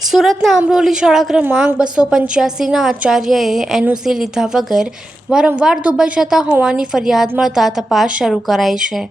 સુરતના અમરોલી શાળા ક્રમાંક બસો પંચ્યાસીના આચાર્યએ એનઓસી લીધા વગર વારંવાર દુબઈ જતા હોવાની ફરિયાદ મળતા તપાસ શરૂ કરાઈ છે.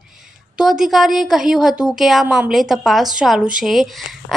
તો અધિકારીએ કહ્યું હતું કે આ મામલે તપાસ ચાલુ છે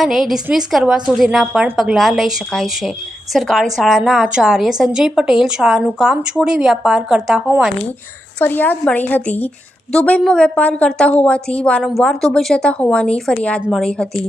અને ડિસમિસ કરવા સુધીના પણ પગલાં લઈ શકાય છે. સરકારી શાળાના આચાર્ય સંજય પટેલ શાળાનું કામ છોડી વ્યાપાર કરતા હોવાની ફરિયાદ મળી હતી. દુબઈમાં વેપાર કરતા હોવાથી વારંવાર દુબઈ જતા હોવાની ફરિયાદ મળી હતી.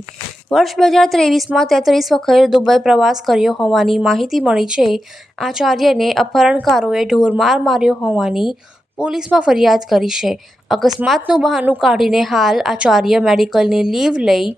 વર્ષ બે હજાર ત્રેવીસમાં તેત્રીસ વખત દુબઈ પ્રવાસ કર્યો હોવાની માહિતી મળી છે. આચાર્યને અપહરણકારોએ ઢોરમાર માર્યો હોવાની પોલીસમાં ફરિયાદ કરી છે. અકસ્માતનું બહાનું કાઢીને હાલ આચાર્ય મેડિકલની લીવ લઈ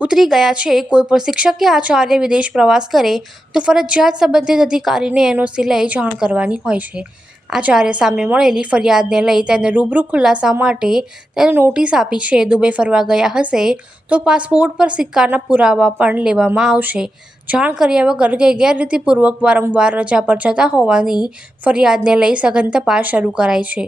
ઉતરી ગયા છે. કોઈ પણ શિક્ષક આચાર્ય વિદેશ પ્રવાસ કરે તો ફરજિયાત સંબંધિત અધિકારીને એનઓસી લઈ જાણ કરવાની હોય છે. આચાર્ય સામે મળેલી ફરિયાદને લઈ તેને રૂબરૂ ખુલાસા માટે તેને નોટિસ આપી છે. દુબઈ ફરવા ગયા હશે તો પાસપોર્ટ પર સિક્કાના પુરાવા પણ લેવામાં આવશે. જાણ કર્યા વગર કે ગેરરીતિપૂર્વક વારંવાર રજા પર જતા હોવાની ફરિયાદને લઈ સઘન તપાસ શરૂ કરાઈ છે.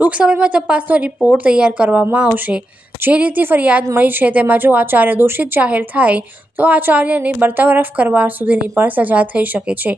ટૂંક સમયમાં તપાસનો રિપોર્ટ તૈયાર કરવામાં આવશે. જે રીતે ફરિયાદ મળી છે તેમાં જો આચાર્ય દોષિત જાહેર થાય, તો આચાર્યને બરતરફ કરવા સુધીની પણ સજા થઈ શકે છે.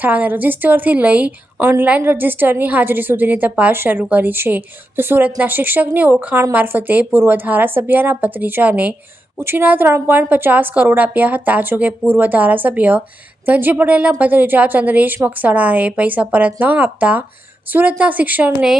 શાળાના રજિસ્ટરથી લઈ ઓનલાઈન રજિસ્ટરની હાજરી સુધીની તપાસ શરૂ કરી છે. તો સુરતના શિક્ષકની ઓળખાણ મારફતે પૂર્વ ધારાસભ્યના ભત્રીજાને ઉછીના ત્રણ પોઈન્ટ પચાસ કરોડ આપ્યા હતા જોકે પૂર્વ ધારાસભ્ય ધનજી પટેલના ભત્રીજા ચંદ્રેશ મકસણાએ પૈસા પરત ન આપતા સુરતના શિક્ષકને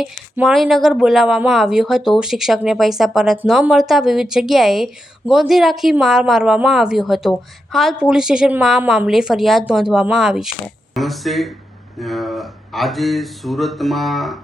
માણીનગર બોલાવવામાં આવ્યો હતો. શિક્ષકને પૈસા પરત ન મળતા વિવિધ જગ્યાએ ગોંધી રાખી માર મારવામાં આવ્યો હતો. હાલ પોલીસ સ્ટેશનમાં આ મામલે ફરિયાદ નોંધવામાં આવી છે. નમસ્તે. આજે સુરતમાં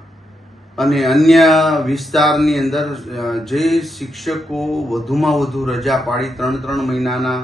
અને અન્ય વિસ્તારની અંદર જે શિક્ષકો વધુમાં વધુ રજા પાડી, ત્રણ ત્રણ મહિનાના,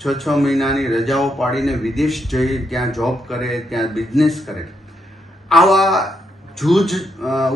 છ છ મહિનાની રજાઓ પાડીને વિદેશ જઈ, ત્યાં જોબ કરે, ત્યાં બિઝનેસ કરે. આવા જૂજ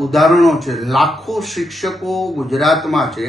ઉદાહરણો છે. લાખો શિક્ષકો ગુજરાતમાં છે.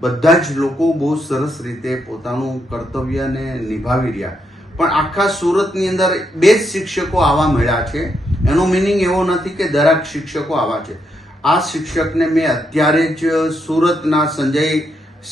બધા જ લોકો બહુ સરસ રીતે પોતાનું કર્તવ્યને નિભાવી રહ્યા. પણ આખા સુરતની અંદર બે જ શિક્ષકો આવા મળ્યા છે. એનો મિનિંગ એવો નથી કે દરેક શિક્ષકો આવા છે. આ શિક્ષકને મેં અત્યારે જ સુરતના સંજય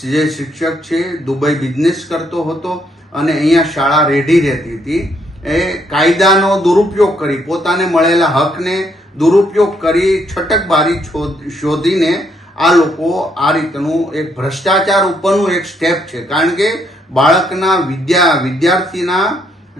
જે શિક્ષક છે, દુબઈ બિઝનેસ કરતો હતો અને અહીંયા શાળા રેડી રહેતી હતી. એ કાયદાનો દુરુપયોગ કરી, પોતાને મળેલા હકને દુરુપયોગ કરી છટકબારી શોધીને આ લોકો આ રીતનું એક ભ્રષ્ટાચાર ઉપરનું એક સ્ટેપ છે. કારણ કે બાળકના વિદ્યા, વિદ્યાર્થીના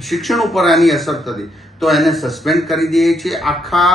શિક્ષણ ઉપર આની અસર થતી. તો એને સસ્પેન્ડ કરી દઈએ છીએ. આખા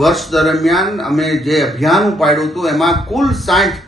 વર્ષ દરમિયાન અમે જે અભિયાન ઉપાડ્યું હતું, એમાં કુલ સાઠ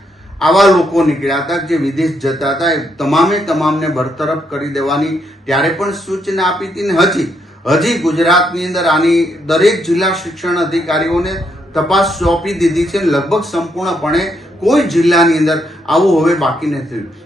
આવા લોકો નીકળ્યા હતા જે વિદેશ જતા હતા. એ તમામે તમામને બરતરફ કરી દેવાની ત્યારે પણ સૂચના આપી હતી ને હજી. હજી ગુજરાતની અંદર આની દરેક જિલ્લા શિક્ષણ અધિકારીઓને તપાસ સોંપી દીધી છે. લગભગ સંપૂર્ણપણે કોઈ જિલ્લાની અંદર આવું હવે બાકી નથી.